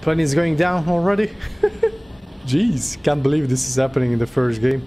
Plane is going down already? Jeez, can't believe this is happening in the first game.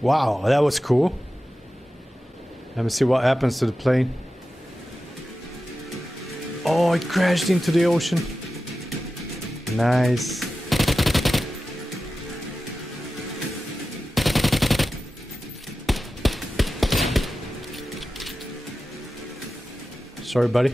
Wow, that was cool. Let me see what happens to the plane. Oh, it crashed into the ocean. Nice. Sorry, buddy.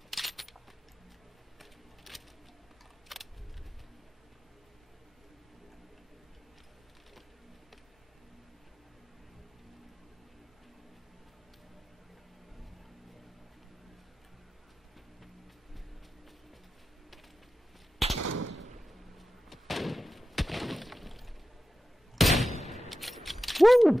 Woo!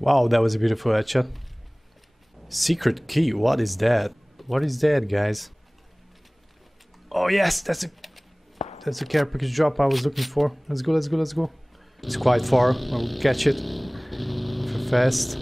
Wow, that was a beautiful headshot. Secret key, what is that? What is that, guys? Oh yes, that's a that's a care package drop I was looking for. Let's go, let's go, let's go. It's quite far. I'll catch it. Fast.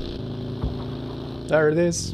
There it is.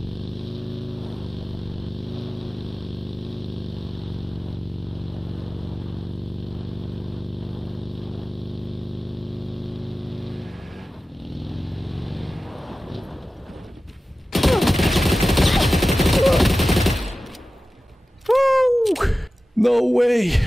No way!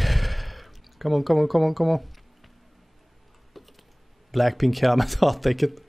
Come on, come on, come on, come on. Blackpink helmet, I'll take it.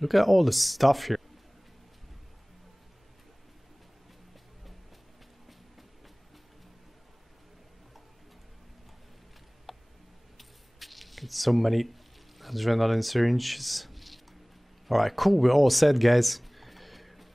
Look at all the stuff here. Get so many adrenaline syringes. Alright, cool, we're all set guys.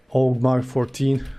Old Mark 14.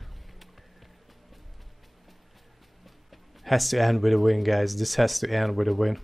Has to end with a win, guys. This has to end with a win.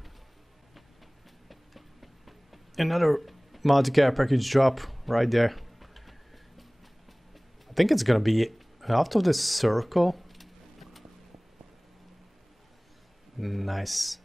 Another multi-care package drop right there. I think it's gonna be out of the circle. Nice.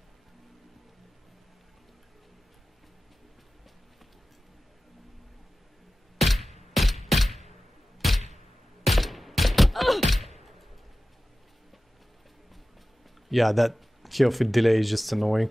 Yeah, that kill feed delay is just annoying.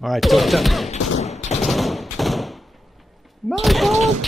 Alright, top 10. My god!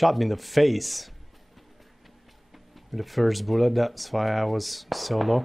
Shot me in the face. With the first bullet, that's why I was so low.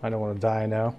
I don't want to die now.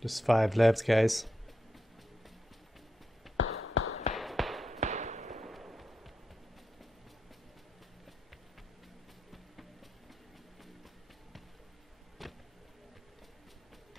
Just five left, guys.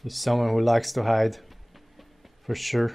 He's someone who likes to hide, for sure.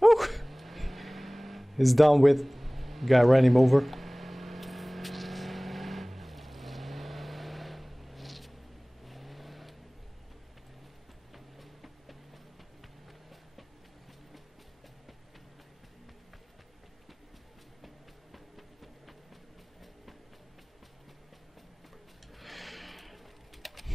Woo! He's done with. Guy ran him over.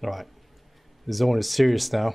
Alright. The zone is serious now.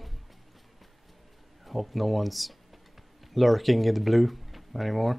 Hope no one's lurking in the blue anymore.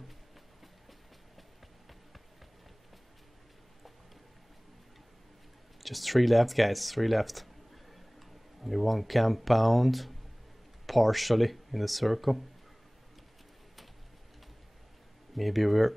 Just three left, guys. Three left. Only one compound. Partially in the circle. Maybe we're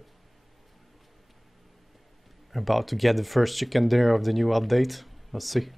about to get the first chicken dinner of the new update. Let's see.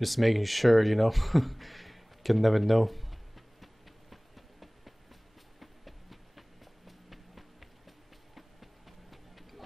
Just making sure, you know. Can never know.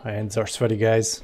My hands are sweaty, guys.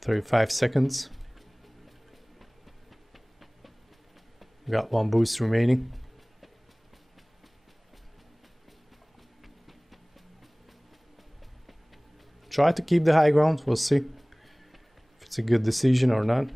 Thirty-five seconds. Got one boost remaining. Try to keep the high ground. We'll see if it's a good decision or not.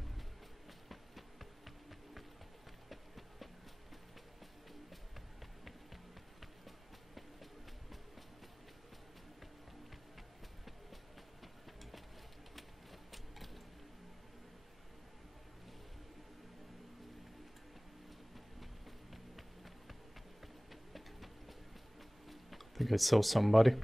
I think I saw somebody.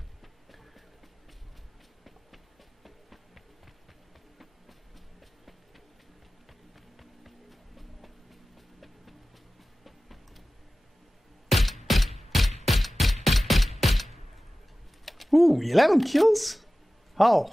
Ooh, 11 kills? How?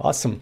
Awesome.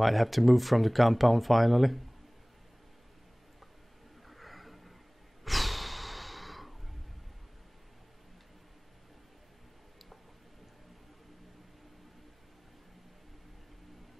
Might have to move from the compound finally.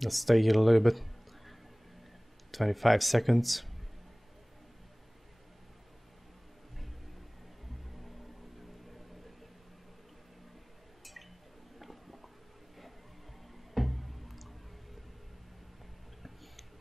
Let's stay here a little bit. 25 seconds.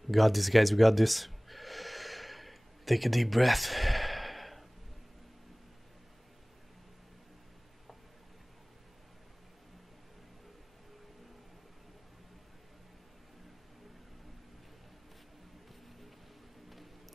We got this, guys. We got this. Take a deep breath.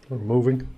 We're moving.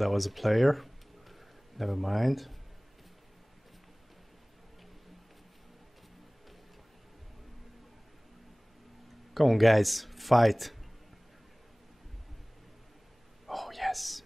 That was a player. Never mind. Come on, guys. Fight. Oh, yes.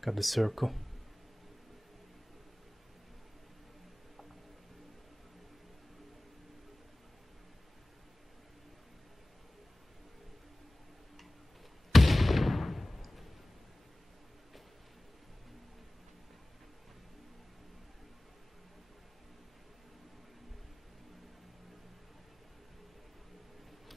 Got the circle.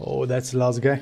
Oh, that's the last guy.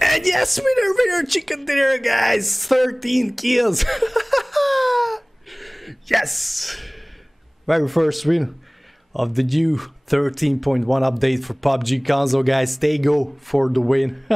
And yes, winner, winner, chicken dinner, guys. 13 kills. yes. Very first win of the new 13.1 update for PUBG console, guys. They go for the win.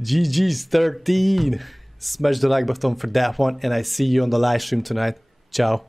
GG's 13. Smash the like button for that one, and I see you on the live stream tonight. Ciao.